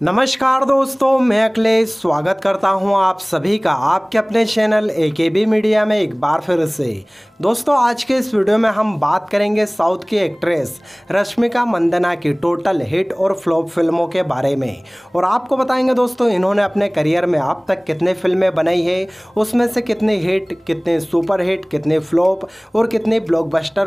नमस्कार दोस्तों, मैं अखिलेश स्वागत करता हूँ आप सभी का आपके अपने चैनल ए के बी मीडिया में एक बार फिर से। दोस्तों, आज के इस वीडियो में हम बात करेंगे साउथ की एक्ट्रेस रश्मिका मंदना की टोटल हिट और फ्लॉप फ़िल्मों के बारे में। और आपको बताएँगे दोस्तों, इन्होंने अपने करियर में अब तक कितने फ़िल्में बनाई है, उसमें से कितने हिट, कितने सुपर हिट, कितने फ्लॉप और कितने ब्लॉकबस्टर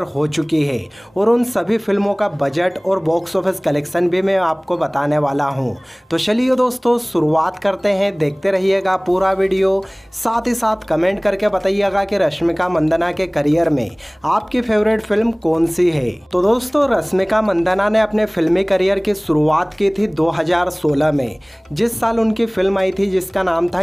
हो चुकी है। और उन सभी फ़िल्मों का बजट और बॉक्स ऑफ़िस कलेक्शन भी मैं आपको बताने वाला हूँ। तो चलिए दोस्तों, शुरुआत करते हैं। देखते रहिएगा पूरा वीडियो। साथ ही साथ कमेंट करके बताइएगा कि रश्मिका मंदना के करियर में आपकी फेवरेट फ़िल्म कौन सी है? तो दोस्तों, रश्मिका मंदना ने अपने फिल्मी करियर की शुरुआत की थी 2016 में। जिस साल उनकी फ़िल्म आई थी, जिसका नाम था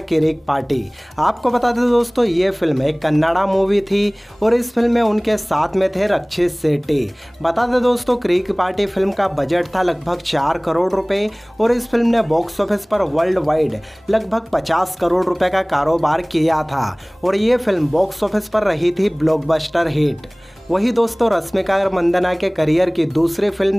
किरिक पार्टी आपको बता दें दोस्तों, ये फ़िल्म एक कन्नाडा मूवी थी और इस फ़िल्म में उनके साथ में थे रक्षित सेट्टी बता दें दोस्तों, क्रिक पार्टी फ़िल्म का बजट था लगभग चार करोड़ रुपए और इस फ़िल्म ने बॉक्स ऑफ़िस पर वर्ल्ड वाइड लगभग 50 करोड़ रुपए का कारोबार किया था। और ये फ़िल्म बॉक्स ऑफ़िस पर रही थी ब्लॉकबस्टर हिट वही दोस्तों रश्मिका मंदना के करियर की दूसरी फ़िल्म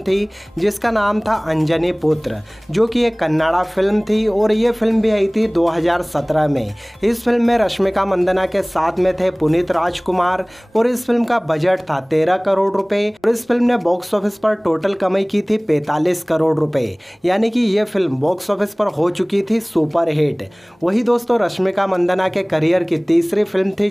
थी, जिसका नाम था अंजनी पुत्र, जो कि एक कन्नाडा फ़िल्म थी और ये फ़िल्म भी आई थी 2017 में। इस फ़िल्म में रश्मिका मंदना के साथ में थे पुनीत राजकुमार और इस फ़िल्म का बजट था तेरह करोड़ रुपए और इस फ़िल्म ने बॉक्स ऑफ़िस पर टोटल कमाई की थी पैंतालीस करोड़ रुपए। यानी कि ये फ़िल्म बॉक्स ऑफ़िस पर हो चुकी थी सुपर हिट वही दोस्तों रश्मिका मंदना के करियर की तीसरी फ़िल्म थी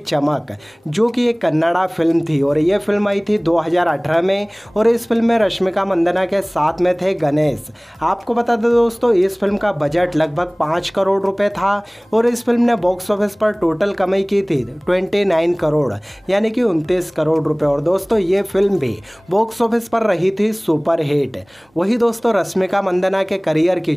चमक, जो कि एक कन्नाडा फ़िल्म थी और ये फ़िल्म आई थी 2018 में और इस फ़िल्म में रश्मिका मंदना के साथ में थे गणेश। आपको बता दें दोस्तों, इस फ़िल्म का बजट लगभग पाँच करोड़ रुपए था और इस फ़िल्म ने बॉक्स ऑफ़िस पर टोटल कमाई की थी 29 करोड़, यानी कि उनतीस करोड़ रुपये और दोस्तों, ये फ़िल्म भी बॉक्स ऑफ़िस पर रही थी सुपर हिट वही दोस्तों, रश्मिका मंदना के करियर की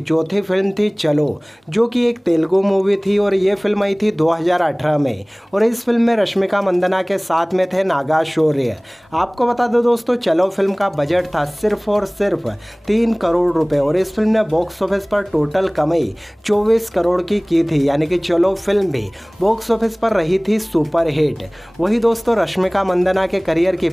चौथी फ़िल्म थी चलो, जो कि एक तेलुगु मूवी थी और ये फ़िल्म आई थी 2018 में। और इस फ़िल्म में रश्मिका मंदना के साथ में थे नागा शौर्य। आपको बता दो दोस्तों, चलो फ़िल्म का बजट था सिर्फ़ और सिर्फ़ तीन करोड़ रुपए और इस फ़िल्म ने बॉक्स ऑफ़िस पर टोटल कमाई चौबीस करोड़ की की थी। यानी कि चलो फ़िल्म भी बॉक्स ऑफ़िस पर रही थी सुपर हिट वही दोस्तों, रश्मिका मंदना के करियर की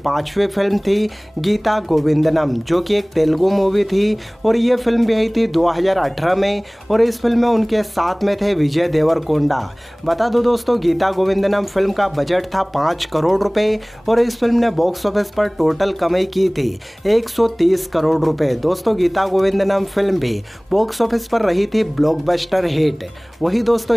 पांचवी फ़िल्म थी गीता गोविंदनम, जो कि एक तेलुगु मूवी थी और ये फ़िल्म भी आई थी 2018 में और इस फ़िल्म में उनके साथ में थे विजय देवरकोंडा। बता दो दोस्तों, गीता गोविंदनम फ़िल्म का बजट था पाँच करोड़ रुपए और इस फ़िल्म ने बॉक्स ऑफ़िस पर टोटल कमाई की थी। 130 करोड़ रुपए। दोस्तों, गीता गोविंदनम फ़िल्म भी बॉक्स ऑफ़िस पर रही थी ब्लॉकबस्टर हिट वही दोस्तों,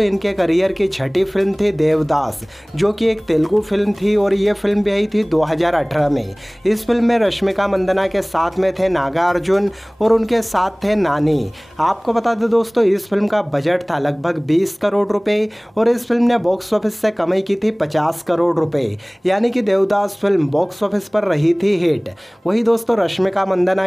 इनके करियर की छठी फ़िल्म थी देवदास, जो कि एक तेलुगु फ़िल्म थी और ये फ़िल्म भी आई थी 2018 में। इस फ़िल्म में रश्मिका मंदना के साथ में थे नागा अर्जुन और उनके साथ थे नानी। आपको बता दें दोस्तों, इस फ़िल्म का बजट था लगभग 20 करोड़ रुपए और इस फ़िल्म ने बॉक्स ऑफ़िस से कमाई की थी 50 करोड़ रुपए। यानी कि देवदास फ़िल्म बॉक्स ऑफ़िस पर रही थी हिट वही दोस्तों, रश्मिका मंदना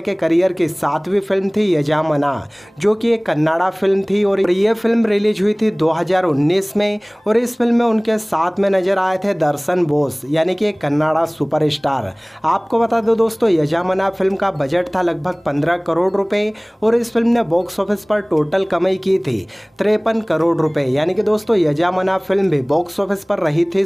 के करियर की सातवीं फ़िल्म थी यजामना, जो कि एक कन्नाडा फ़िल्म थी और ये फ़िल्म रिलीज़ हुई थी 2019 में और इस फ़िल्म में उनके साथ में नज़र आए थे दर्शन बोस, यानी कि एक कन्नाडा सुपरस्टार आपको बता दो दोस्तों, यजामना फ़िल्म का बजट था लगभग 15 करोड़ रुपए और इस फ़िल्म ने बॉक्स ऑफ़िस पर टोटल कमाई की थी तिरपन करोड़ रुपए। यानी कि दोस्तों, यजामना फ़िल्म भी बॉक्स ऑफ़िस पर रही थी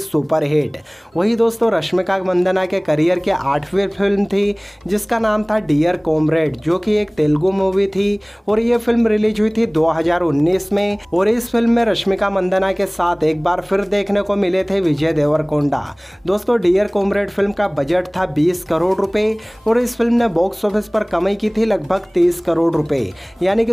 सुपर हिट वही दोस्तों, रश्मिका मंदना के करियर के आठवीं फ़िल्म थी, जिसका नाम था डियर कॉमरेड, जो कि एक तेलुगु मूवी थी। और ये फ़िल्म रिलीज़ हुई थी 2019 में। और इस फ़िल्म में रश्मिका मंदना के साथ एक बार फिर देखने को मिले थे विजय देवरकोंडा। दोस्तों, डियर कॉमरेड फ़िल्म का बजट था 20 करोड़ रुपए, और इस फ़िल्म ने बॉक्स ऑफ़िस पर कमाई की थी लगभग 30 करोड़ रुपए। यानी कि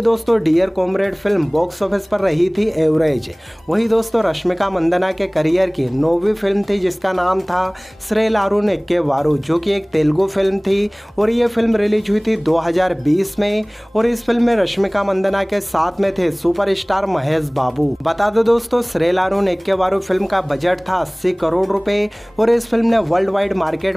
दोस्तों, dear comrade film box office पर रही थी एवरेज। वही दोस्तों, रश्मिका मंदना के करियर की नौवीं फ़िल्म थी, जिसका नाम था श्रे लारू नेक्के वारू, जो कि एक तेलुगु फ़िल्म थी, और ये फ़िल्म रिलीज़ हुई थी 2020 में, और इस फ़िल्म में रश्मिका मंदना के साथ में थे सुपरस्टार महेश बाबू। बता दो दोस्तों श्रेलारू नेक्केवारू फ़िल्म का बजट था 80 करोड़ रुपए, और इस फ़िल्म ने वर्ल्ड वाइड मार्केट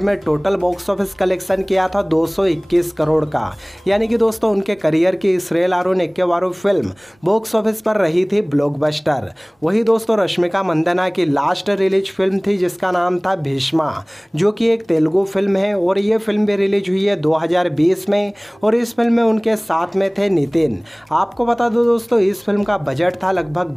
में टोटल बॉक्स ऑफ़िस कलेक्शन किया था 221 करोड़ का। यानी कि दोस्तों, उनके करियर की Sarileru Neekevvaru film box office पर रही थी ब्लॉकबस्टर वही दोस्तों, रश्मिका मंदना की लास्ट रिलीज़ फ़िल्म थी, जिसका नाम था भीष्मा, जो कि एक तेलुगु फ़िल्म है और ये फ़िल्म भी रिलीज़ हुई है 2020 में और इस फ़िल्म में उनके साथ में थे नितिन। आपको बता दो दोस्तों, इस फ़िल्म का बजट था लगभग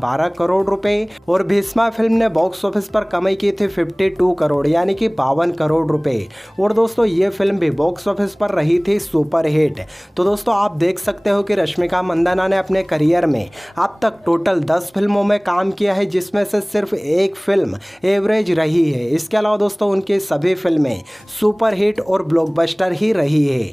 12 करोड़ रुपए और भीष्मा फ़िल्म ने बॉक्स ऑफ़िस पर कमाई की थी 52 करोड़, यानी कि बावन करोड़ रुपए। और दोस्तों, ये फ़िल्म भी बॉक्स ऑफ़िस पर रही थी सुपर हिट तो दोस्तों, आप देख सकते हो कि रश्मिका मंदाना ने अपने करियर में अब तक टोटल 10 फ़िल्मों में काम किया है, जिसमें से सिर्फ़ एक फ़िल्म एवरेज रही है। इसके अलावा दोस्तों, उनकी सभी फ़िल्में सुपर हिट और ब्लॉकबस्टर ही रही है।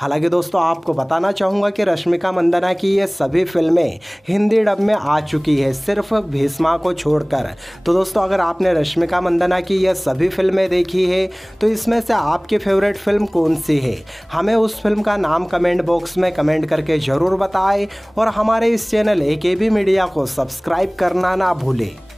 हालाँकि दोस्तों, आपको बताना चाहूँगा कि रश्मिका मंदाना की ये सभी फ़िल्में हिंदी डब में आ चुकी है, सिर्फ़ भीष्मा को छोड़कर। तो दोस्तों, अगर आपने रश्मिका मंदाना की यह सभी फ़िल्में देखी है तो इसमें से आपकी फेवरेट फ़िल्म कौन सी है? हमें उस फ़िल्म का नाम कमेंट बॉक्स में कमेंट करके ज़रूर बताएँ और हमारे इस चैनल ए मीडिया को सब्सक्राइब करना ना भूलें।